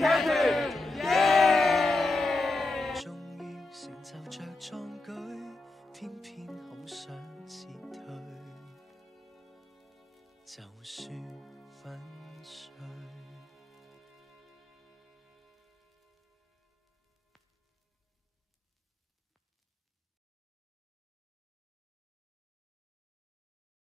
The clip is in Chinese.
耶。终成就偏偏好想撤退就算粉碎